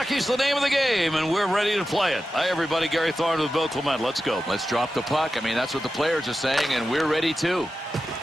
Hockey's the name of the game, and we're ready to play it. Hi, everybody. Gary Thorne with Bill Clement. Let's go. Let's drop the puck. I mean, that's what the players are saying, and we're ready too.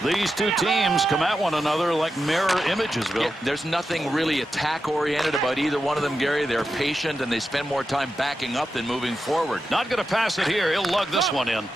These two teams come at one another like mirror images, Bill. Yeah, there's nothing really attack-oriented about either one of them, Gary. They're patient, and they spend more time backing up than moving forward. Not going to pass it here. He'll lug this one in.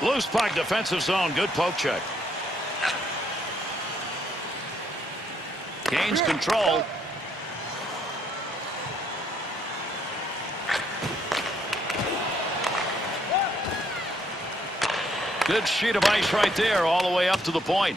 Loose puck, defensive zone. Good poke check. Gains control. Good sheet of ice right there all the way up to the point.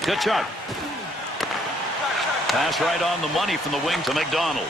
Tkachuk. Pass right on the money from the wing to McDonald.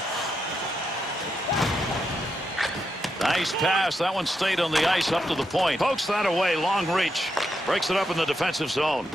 Nice pass. That one stayed on the ice up to the point. Pokes that away. Long reach. Breaks it up in the defensive zone.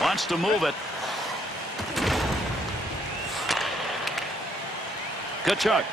Wants to move it. Tkachuk.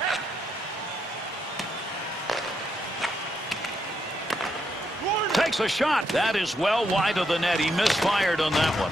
Takes a shot. That is well wide of the net. He misfired on that one.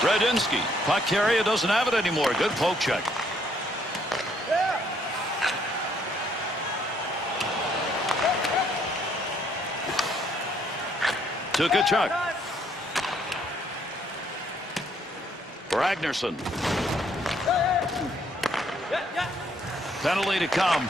Radinsky. Puck carrier doesn't have it anymore. Good poke check. To Tkachuk. Ragnarsson. Penalty to come.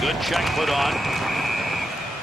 Good check put on.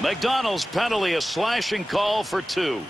McDonald's penalty, a slashing call for two.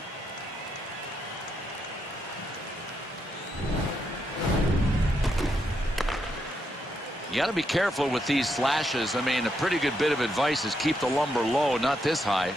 You got to be careful with these slashes. I mean, a pretty good bit of advice is keep the lumber low, not this high.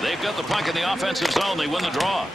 They've got the puck in the offensive zone. They win the draw.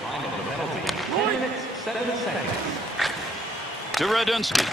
To Radinsky.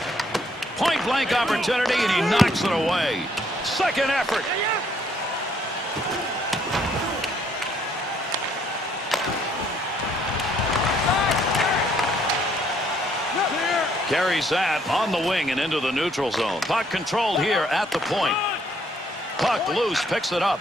Point blank opportunity, and he knocks it away. Second effort. Carries that on the wing and into the neutral zone. Puck controlled here at the point. Puck loose, picks it up.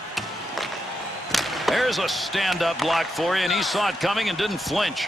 There's a stand-up block for you, and he saw it coming and didn't flinch.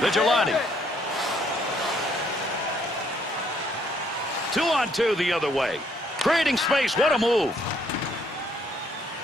Vigilante. Two on two the other way. Creating space. What a move.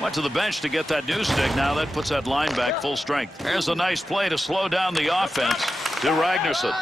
Went to the bench to get that new stick. Now that puts that line back full strength. There's a nice play to slow down the offense to Ragnarsson.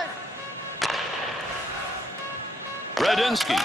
Radinsky.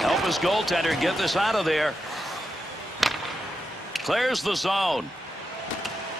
Help his goaltender get this out of there. Clears the zone.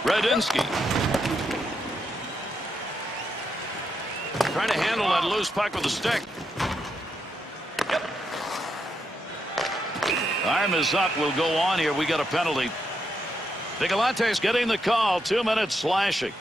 Radinsky. Trying to handle that loose puck with a stick. Yep. Arm is up. We'll go on here. We got a penalty. Vigilante's getting the call. Two minutes slashing.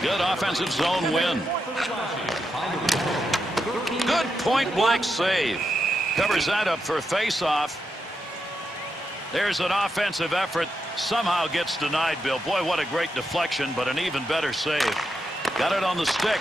Good offensive zone win. Good point blank save. Covers that up for a face-off. There's an offensive effort. Somehow gets denied, Bill. Boy, what a great deflection, but an even better save. Got it on the stick.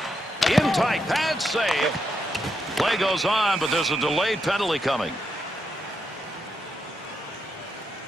In tight. Pad save. Play goes on, but there's a delayed penalty coming.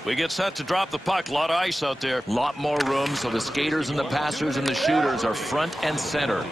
We get set to drop the puck. A lot of ice out there. A lot more room, so the skaters and the passers and the shooters are front and center.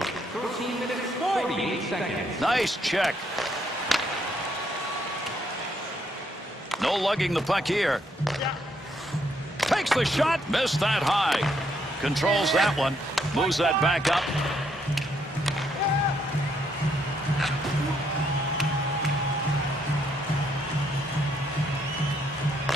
Nice check. No lugging the puck here. Takes the shot. Missed that high. Controls that one. Moves that back up.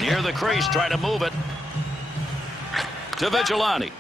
Near the crease, trying to move it. To Vigilante.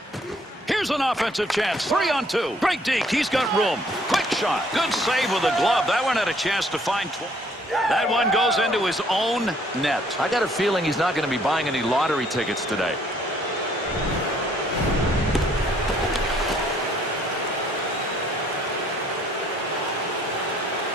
Here's an offensive chance. Three on two. Great deke. He's got room. Quick shot. Good save with a glove. That one had a chance to find. That one goes into his own net. I got a feeling he's not going to be buying any lottery tickets today.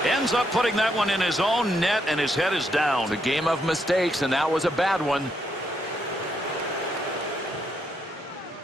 Ends up putting that one in his own net, and his head is down. The game of mistakes, and that was a bad one.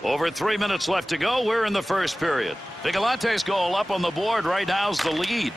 Over three minutes left to go. We're in the first period. Vigilante's goal up on the board right now is the lead.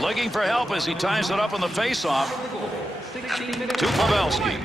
Looking for help as he ties it up on the faceoff. To Pavelski.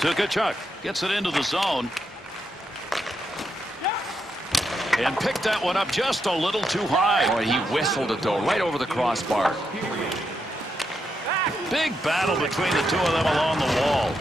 To Tkachuk. Gets it into the zone. And picked that one up just a little too high. Boy, he whistled it, though, right over the crossbar. Big battle between the two of them along the wall.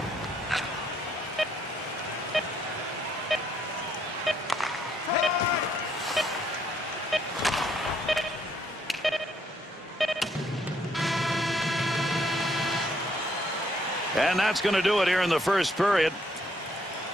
And that's going to do it here in the first period.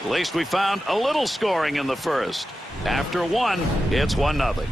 At least we found a little scoring in the first. After one, it's one nothing.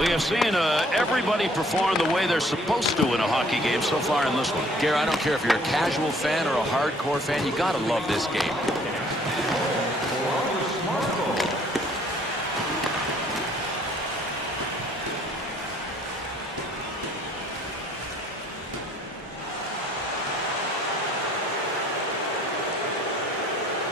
We have seen uh, everybody perform the way they're supposed to in a hockey game so far in this one. Gary, I don't care if you're a casual fan or a hardcore fan, you got to love this game.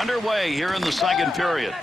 Underway here in the second period.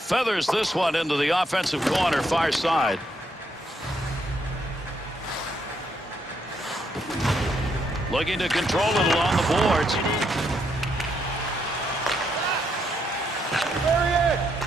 Feathers this one into the offensive corner far side. Looking to control it along the boards.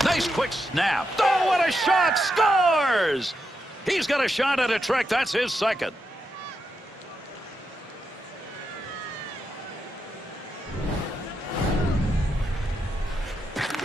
Nice quick snap. Oh, what a shot! Scores! He's got a shot at a trick. That's his second.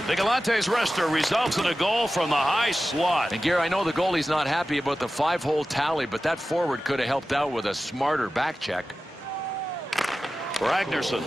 Vigilante's wrister results in a goal from the high slot. And Gary, I know the goalie's not happy about the five-hole tally, but that forward could have helped out with a smarter back check. Ragnarsson.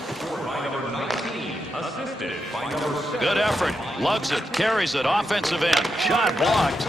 Good effort. Lugs it. Carries it. Offensive end. Shot blocked.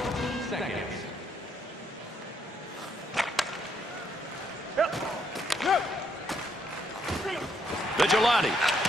Vigilante.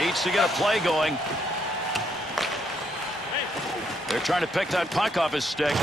Needs to get a play going. They're trying to pick that puck off his stick.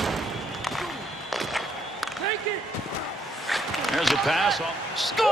There's a pass. Score!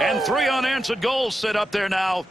And three unanswered goals sit up there now.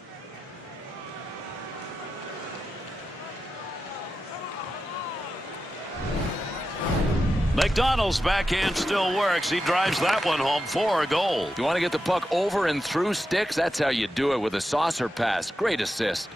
McDonald's backhand still works. He drives that one home for a goal. You want to get the puck over and through sticks? That's how you do it with a saucer pass. Great assist.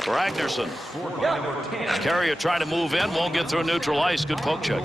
Ragnarsson. Carrier trying to move in. Won't get through neutral ice. Good poke check.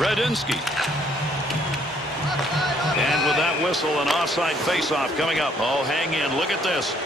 Radinsky. And with that whistle, an offside faceoff coming up. Oh, hang in. Look at this.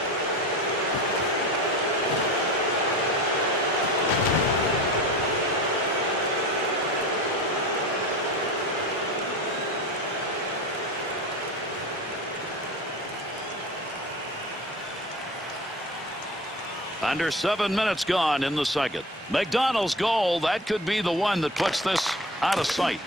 Under seven minutes gone in the second. McDonald's goal, that could be the one that puts this out of sight.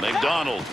McDonald.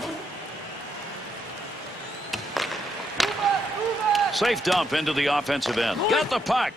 Safe dump into the offensive end. Got the puck.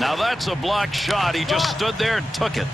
Now that's a blocked shot. He just stood there and took it.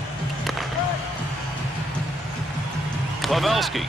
Pavelski.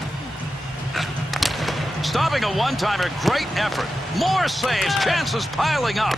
Stopping a one-timer, great effort. More saves, chances piling up.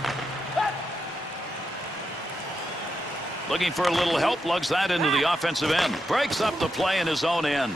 Looking for a little help, lugs that into the offensive end. Breaks up the play in his own end.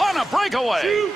On a breakaway.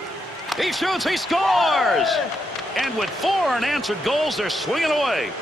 He shoots, he scores! And with four unanswered goals, they're swinging away.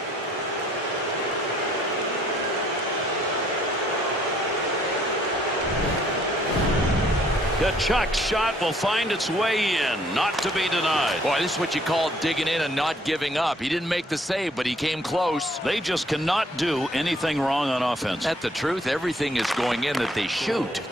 Tkachuk's shot will find its way in, not to be denied. Boy, this is what you call digging in and not giving up. He didn't make the save, but he came close. They just cannot do anything wrong on offense. That's the truth. Everything is going in that they shoot.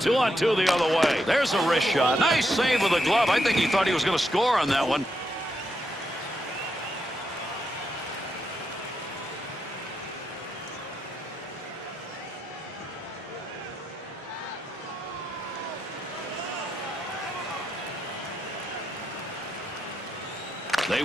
Two on two the other way. There's a wrist shot. Nice save with the glove. I think he thought he was going to score on that one.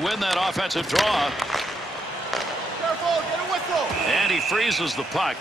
Win that offensive draw. Careful, get a whistle. And he freezes the puck.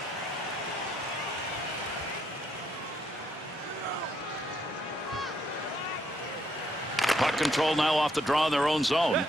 Puck control now off the draw in their own zone.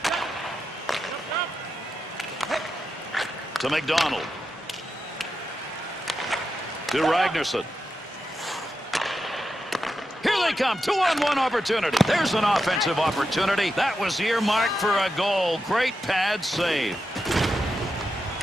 To McDonald. To Ragnarsson. Come. Two on one opportunity. There's an offensive opportunity. That was earmarked for a goal. Great pad save.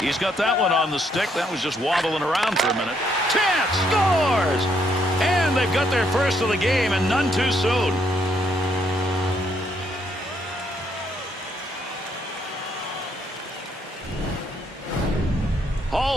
He's got that one on the stick. That was just wobbling around for a minute. Chance scores! And they've got their first of the game and none too soon.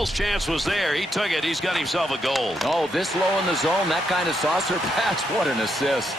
Hall's chance was there. He took it. He's got himself a goal. Oh, this low in the zone, that kind of saucer pass, what an assist.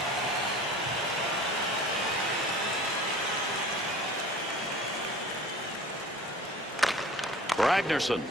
Ragnarsson.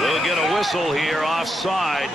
We'll get a whistle here offside.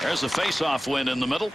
There's a face-off win in the middle.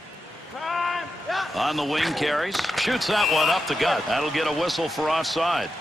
On the wing carries. Shoots that one up the gut. That'll get a whistle for offside.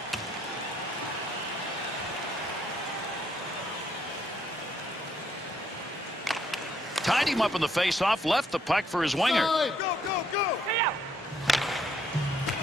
Tied him up in the face-off. Left the puck for his winger. Go, go, go.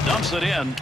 Dumps it in.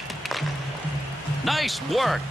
Nice work.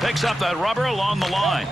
Picks up that rubber along the line.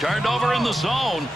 Turned over in the zone.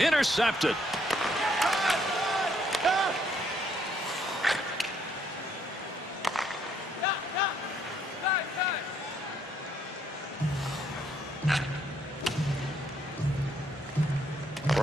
Intercepted.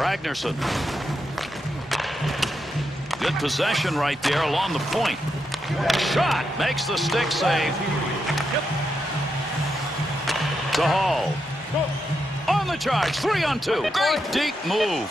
Ragnarsson. Good possession right there along the point. Shot makes the stick save. To Hall. On the charge, three on two. Great deep move.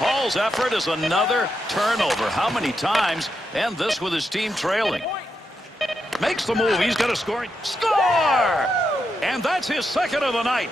Hall's effort is another turnover. How many times? And this with his team trailing. Makes the move. He's going to score. Score! And that's his second of the night.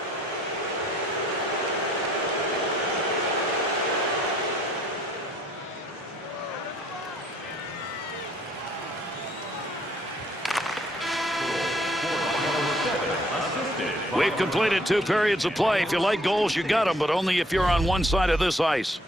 We've completed two periods of play. If you like goals, you got them, but only if you're on one side of this ice.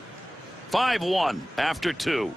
5-1 after two.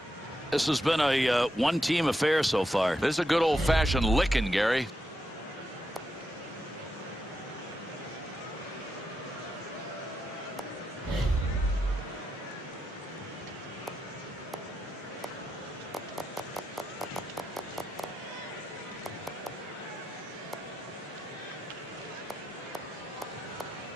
This has been a uh, one-team affair so far. This is a good old-fashioned licking, Gary.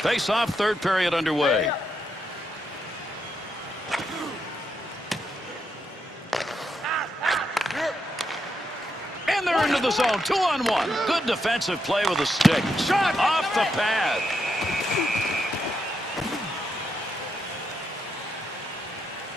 Face-off, third period underway. And they're into the zone, two on one. Good defensive play with a stick. Shot off the pad.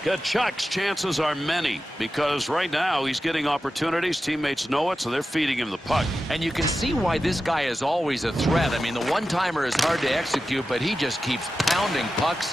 Tkachuk's chances are many because right now he's getting opportunities. Teammates know it, so they're feeding him the puck. And you can see why this guy is always a threat. I mean, the one-timer is hard to execute, but he just keeps pounding pucks.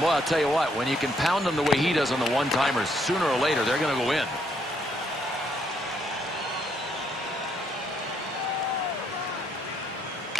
Well, I'll tell you what, when you can pound them the way he does on the one-timers, sooner or later, they're going to go in.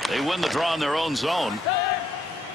They win the draw in their own zone.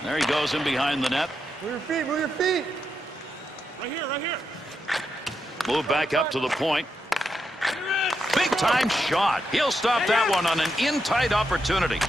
There he goes in behind the net. Move your feet, move your feet. Right here, right here. Move back up to the point. Big time shot. He'll stop that one on an in tight opportunity.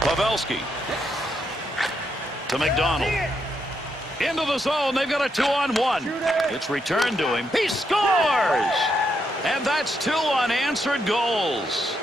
Pavelski to McDonald. Into the zone. They've got a two on one. It's returned to him. He scores! And that's two unanswered goals.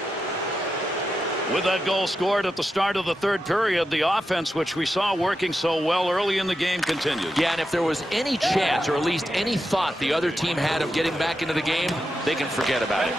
With that goal scored at the start of the third period, the offense, which we saw working so well early in the game, continues. Yeah, and if there was any chance or at least any thought the other team had of getting back into the game, they can forget about it.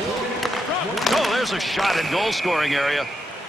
Oh, there's a shot in goal scoring area.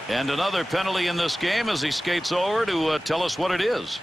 And another penalty in this game as he skates over to uh, tell us what it is.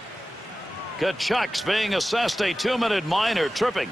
Tkachuk's being assessed a two-minute minor tripping.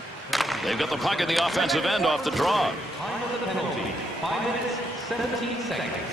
They've got the puck in the offensive end off the draw. Time of the penalty, 5 minutes, 17 seconds.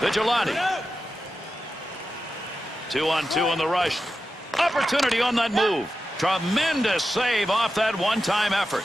Vigilante. Two on two in the rush. Opportunity on that move. Tremendous save off that one-time effort.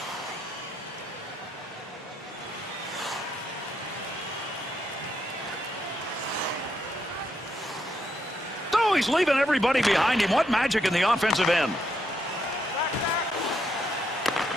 Oh, he's leaving everybody behind him. What magic in the offensive end.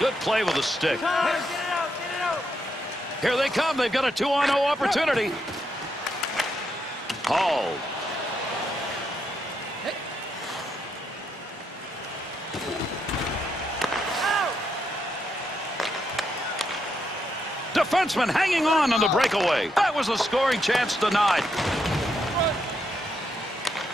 Good play with the stick. Here they come. They've got a 2-on-0 opportunity. Hall. Defenseman hanging on on the breakaway. That was a scoring chance denied.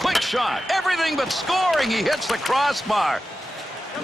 Quick shot. Everything but scoring. He hits the crossbar.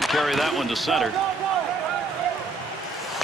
Carry that one to center.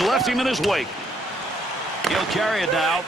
Left him in his wake. He'll carry it now.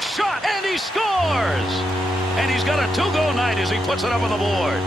Shot, and he scores! And he's got a two-goal night as he puts it up on the board.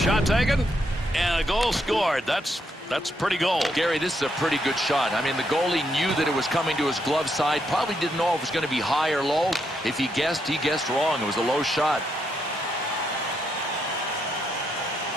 Shot taken, and a goal scored. That's that's pretty goal. Gary, this is a pretty good shot. I mean, the goalie knew that it was coming to his glove side. Probably didn't know if it was going to be high or low. If he guessed, he guessed wrong. It was a low shot.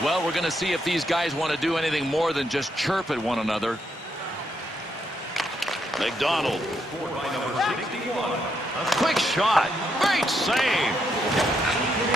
Well, we're going to see if these guys want to do anything more than just chirp at one another. McDonald. A quick shot. Great save.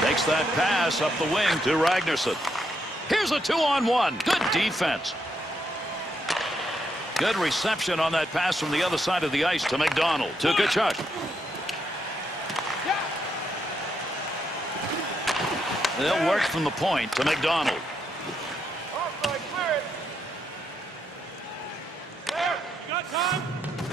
Takes that pass up the wing to Ragnarsson. Here's a two-on-one. Good defense. Good reception on that pass from the other side of the ice to McDonald. To Tkachuk. They'll work from the point to McDonald.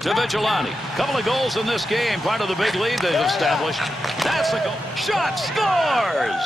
To Vigilante. Couple of goals in this game. Part of the big lead they've established. That's a goal. Shot scores!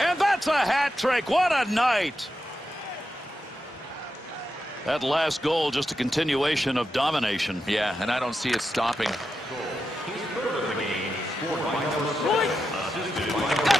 And that's a hat trick. What a night. That last goal just a continuation of domination. Yeah, and I don't see it stopping. Got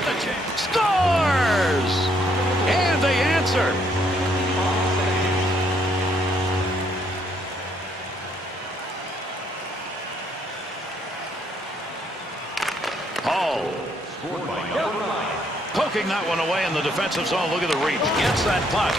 the chance. Scores! And they answer. Hall. Poking that one away in the defensive zone. Look at the reach. Gets that puck.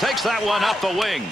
Takes that one up the wing.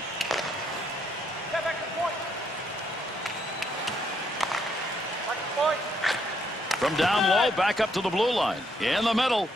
From down low, back up to the blue line. In the middle.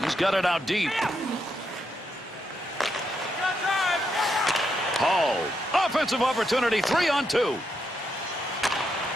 He's got it out deep. Hall. Offensive opportunity, three on two.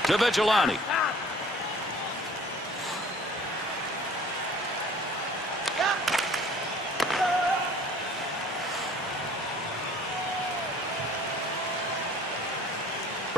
To Vigilante.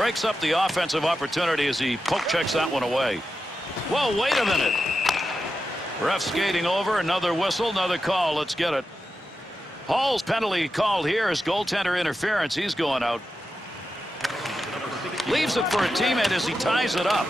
Breaks up the offensive opportunity as he poke checks that one away. Whoa, wait a minute. Ref skating over. Another whistle. Another call. Let's get it. Hall's penalty called here is goaltender interference. He's going out. Leaves it for a teammate as he ties it up.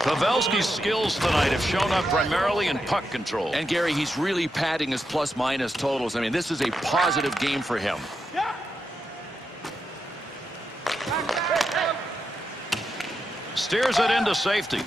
Pavelski's skills tonight have shown up primarily in puck control. And Gary, he's really padding his plus minus totals. I mean, this is a positive game for him. Steers it into safety. In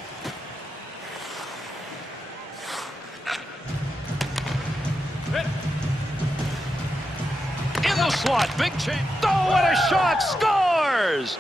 the slot, big chance. Oh, what a shot! Scores!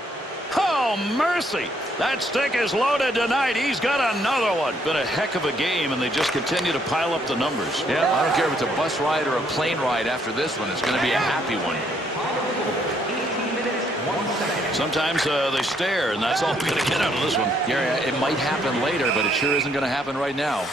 Oh, mercy! That stick is loaded tonight. He's got another one. Been a heck of a game, and they just continue to pile up the numbers. Yeah, I don't care if it's a bus ride or a plane ride after this one. It's going to be a happy one. 18 minutes, 1 second. Sometimes uh, they stare, and that's all we're going to get out of this one. Gary, it might happen later, but it sure isn't going to happen right now.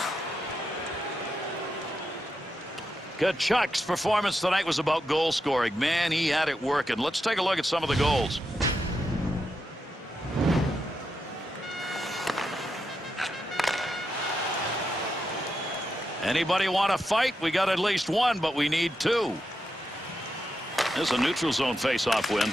Tkachuk's performance tonight was about goal scoring. Man, he had it working. Let's take a look at some of the goals. Anybody want to fight? We got at least one, but we need two. This is a neutral zone face-off win.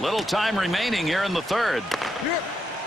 Little time remaining here in the third.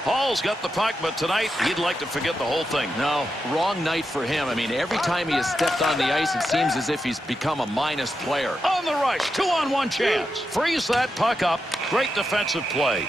Hall's got the puck, but tonight he'd like to forget the whole thing. No, wrong night for him. I mean, every time he has stepped on the ice, it seems as if he's become a minus player. On the rush, two on one chance. Freeze that puck up. Great defensive play.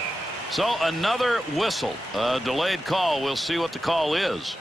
So another whistle. A delayed call. We'll see what the call is.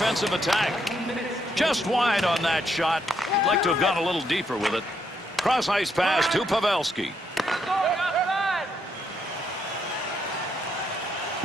Offensive attack. Just wide on that shot. I'd like to have gone a little deeper with it. Cross ice pass to Pavelski.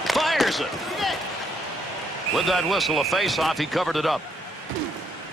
Fires it. With that whistle, a face-off, he covered it up.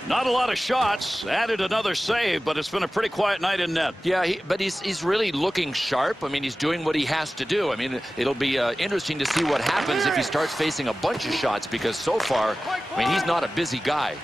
Not a lot of shots. Added another save, but it's been a pretty quiet night in net. Yeah, he, but he's he's really looking sharp. I mean, he's doing what he has to do. I mean, it'll be uh, interesting to see what happens if he starts facing a bunch of shots because so far, I mean, he's not a busy guy.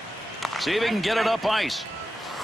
See if he can get it up ice.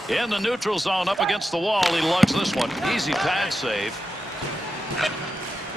In the neutral zone, up against the wall, he lugs this one. Easy pad save.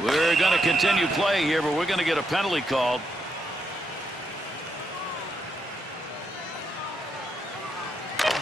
We're going to continue play here, but we're going to get a penalty called.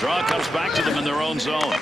Draw comes back to them in their own zone.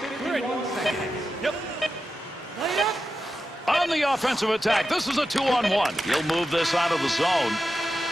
On the offensive attack, this is a two-on-one. He'll move this out of the zone.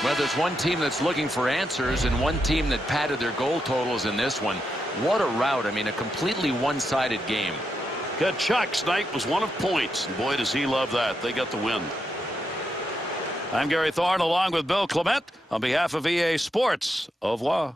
Well, there's one team that's looking for answers and one team that padded their goal totals in this one. What a rout. I mean, a completely one-sided game. Tkachuk's night was one of points. And boy, does he love that. They got the win. I'm Gary Thorne along with Bill Clement on behalf of EA Sports. Au revoir.